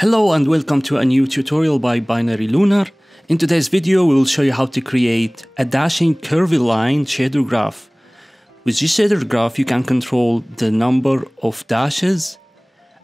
Hello and welcome to a new tutorial by Binary Lunar. In today's video we will show you how to create a dashing curvy line shader graph. With this shader graph you can control the number of dashes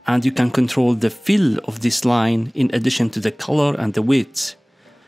and you can control the fill of this line in addition to the color and the width.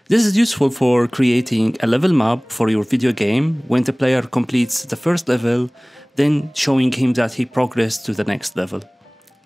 This is useful for creating a level map for your video game when the player completes the first level, then showing him that he progressed to the next level.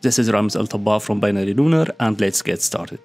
This is Rams Al Tabba from Binary Lunar and let's get started.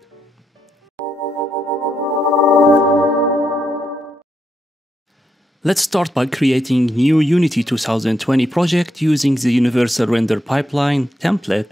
Let's start by creating new Unity 2020 project using the Universal Render Pipeline template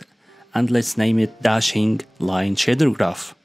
and let's name it Dashing Line Shader Graph.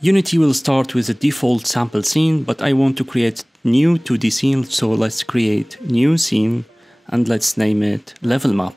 Unity will start with a default sample scene, but I want to create new 2D scene, so let's create new scene and let's name it level map.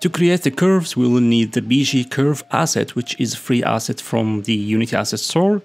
To create the curves, we will need the BG curve asset, which is a free asset from the Unity Asset Store.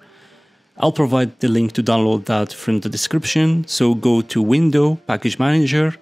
I'll provide the link to download that from the description. So go to Window, Package Manager,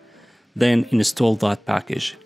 then install that package.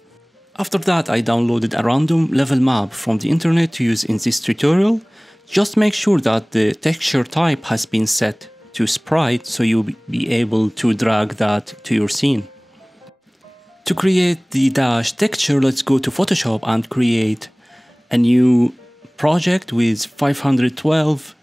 After that, I downloaded a random level map from the internet to use in this tutorial. Just make sure that the texture type has been set to sprite so you'll be able to drag that to your scene. To create the dash texture, let's go to Photoshop and create a new project with 512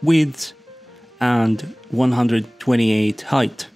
width and 128 height.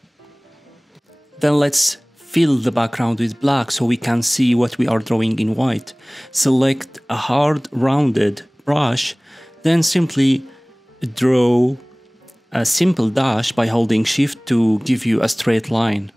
Then let's fill the background with black so we can see what we are drawing in white. Select a hard rounded brush, then simply draw a simple dash by holding shift to give you a straight line.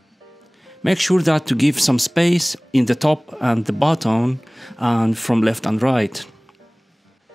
Make sure that to give some space in the top and the bottom and from left and right.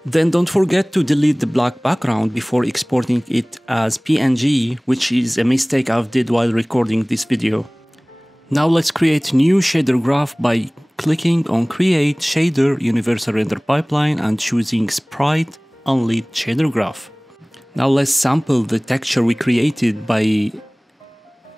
Then don't forget to delete the black background before exporting it as PNG, which is a mistake I've did while recording this video. Now let's create new shader graph by clicking on create shader universal render pipeline and choosing sprite only shader graph. Now let's sample the texture we created by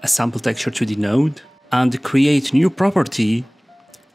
a sample texture 2D node and create new property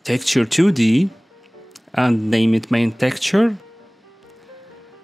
texture 2D and name it main texture.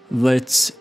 Let's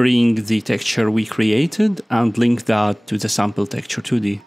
bring the texture we created and link that to the sample texture 2D.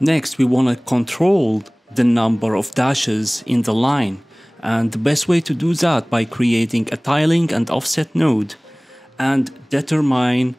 Next, we want to control the number of dashes in the line. And the best way to do that by creating a tiling and offset node and determine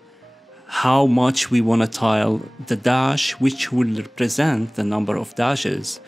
how much we want to tile the dash, which will represent the number of dashes.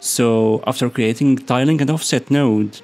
So after creating tiling and offset node,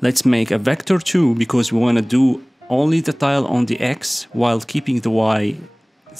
let's make a vector 2 because we want to do only the tile on the x while keeping the y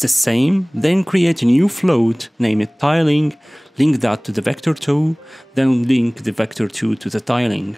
the same. Then create a new float, name it tiling, link that to the vector 2, then link the vector 2 to the tiling.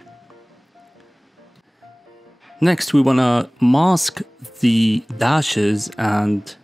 Next, we want to mask the dashes and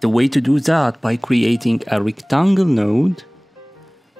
the way to do that by creating a rectangle node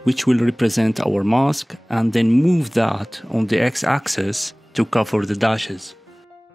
which will represent our mask and then move that on the x-axis to cover the dashes.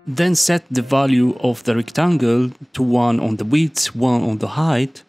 Then set the value of the rectangle to 1 on the width, 1 on the height.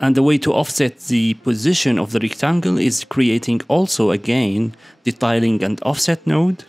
And the way to offset the position of the rectangle is creating also again the tiling and offset node.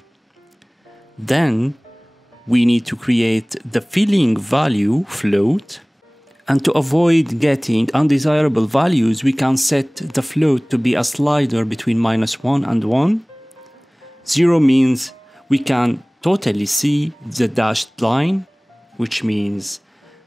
Then we need to create the filling value float and to avoid getting undesirable values, we can set the float to be a slider between minus 1 and 1. 0 means we can totally see the dashed line, which means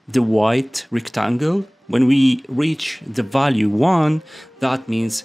the white rectangle. When we reach the value 1, that means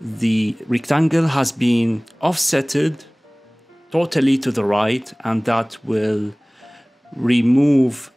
the rectangle has been offsetted totally to the right and that will remove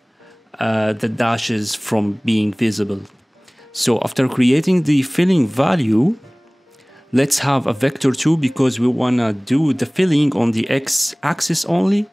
uh, the dashes from being visible. So after creating the filling value, let's have a vector 2 because we want to do the filling on the x-axis only.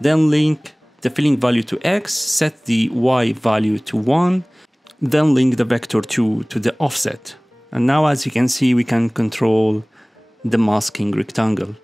Then link the filling value to x, set the y value to 1, then link the vector 2 to the offset. And now as you can see, we can control the masking rectangle.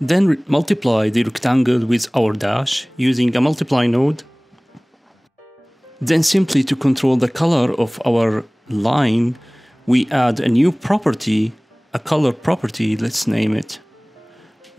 Then multiply the rectangle with our dash using a multiply node then simply to control the color of our line, we add a new property, a color property, let's name it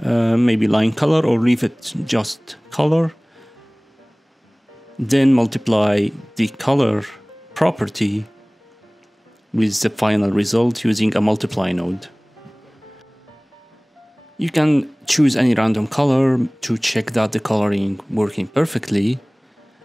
uh, maybe line color or leave it just color. Then multiply the color property with the final result using a multiply node. You can choose any random color to check that the coloring working perfectly.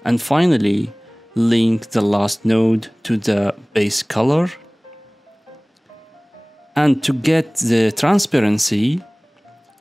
And finally, link the last node to the base color. And to get the transparency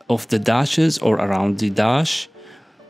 of the dashes or around the dash,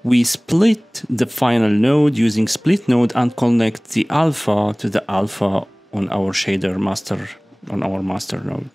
we split the final node using split node and connect the alpha to the alpha on our shader master on our master node.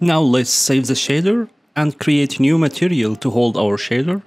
Now let's save the shader and create new material to hold our shader.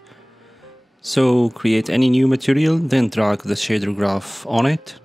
So create any new material, then drag the shader graph on it.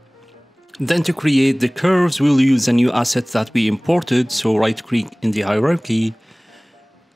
Then to create the curves, we'll use a new asset that we imported. So right click in the hierarchy,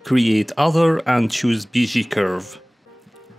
create other and choose BG curve.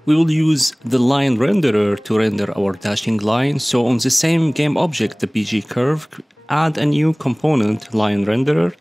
We will use the line renderer to render our dashing line. So on the same game object, the BG curve, add a new component line renderer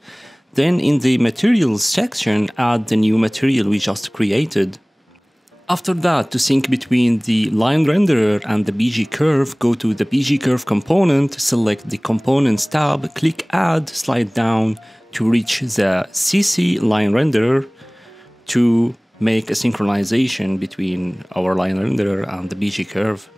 then in the materials section, add the new material we just created. After that, to sync between the line renderer and the BG curve, go to the BG curve component, select the components tab, click add, slide down to reach the CC line renderer to make a synchronization between our line renderer and the BG curve.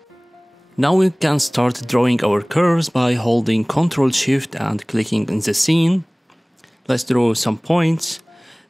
Now we can start drawing our curves by holding Ctrl Shift and clicking in the scene let's draw some points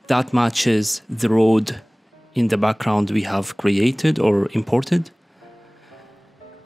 that matches the road in the background we have created or imported.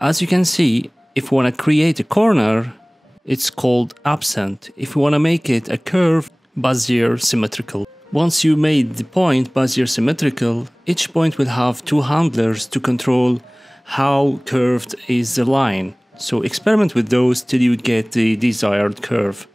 As you can see, if we want to create a corner, it's called absent. If we want to make it a curve, Bezier symmetrical. Once you made the point Bezier symmetrical, each point will have two handlers to control how curved is the line. So experiment with those till you get the desired curve.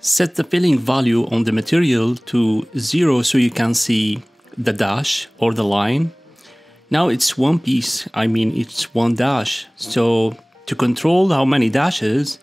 Set the filling value on the material to zero so you can see the dash or the line. Now it's one piece, I mean it's one dash. So to control how many dashes,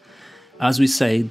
as we said,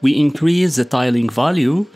we increase the tiling value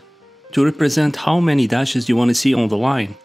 to represent how many dashes you want to see on the line.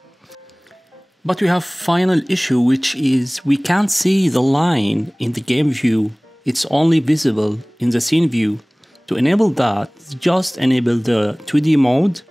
But we have final issue which is we can't see the line in the game view. It's only visible in the scene view. To enable that, just enable the 2D mode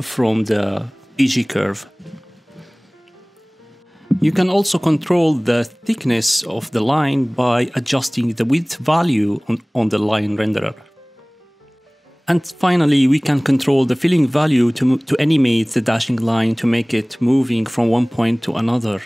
from the BG curve. You can also control the thickness of the line by adjusting the width value on, on the line renderer. And finally, we can control the filling value to, to animate the dashing line to make it moving from one point to another.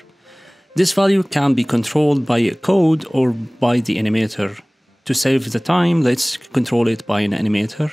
This value can be controlled by a code or by the animator. To save the time, let's control it by an animator.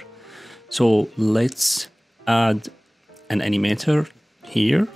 So let's add an animator here.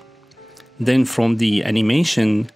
Then from the animation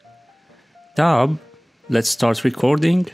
tab, let's start recording.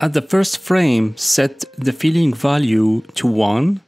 At the first frame, set the filling value to 1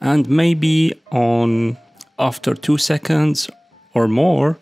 and maybe on after 2 seconds or more,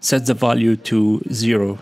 set the value to 0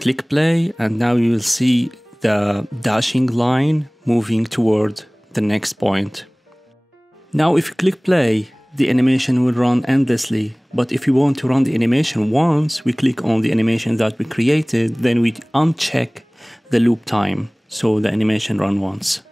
click play and now you will see the dashing line moving toward the next point. Now if you click play, the animation will run endlessly. But if you want to run the animation once, we click on the animation that we created, then we uncheck the loop time, so the animation run once.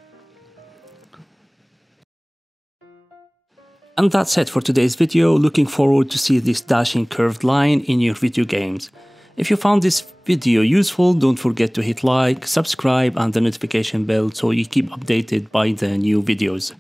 And that's it for today's video, looking forward to see this dashing curved line in your video games. If you found this video useful, don't forget to hit like, subscribe and the notification bell so you keep updated by the new videos.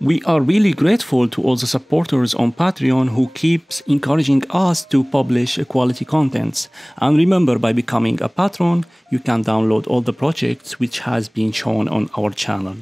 We are really grateful to all the supporters on Patreon who keeps encouraging us to publish quality contents. And remember, by becoming a patron, you can download all the projects which has been shown on our channel.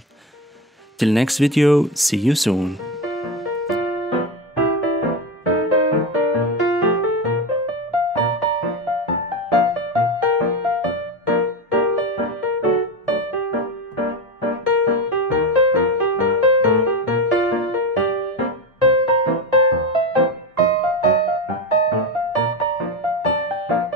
Till next video, see you soon.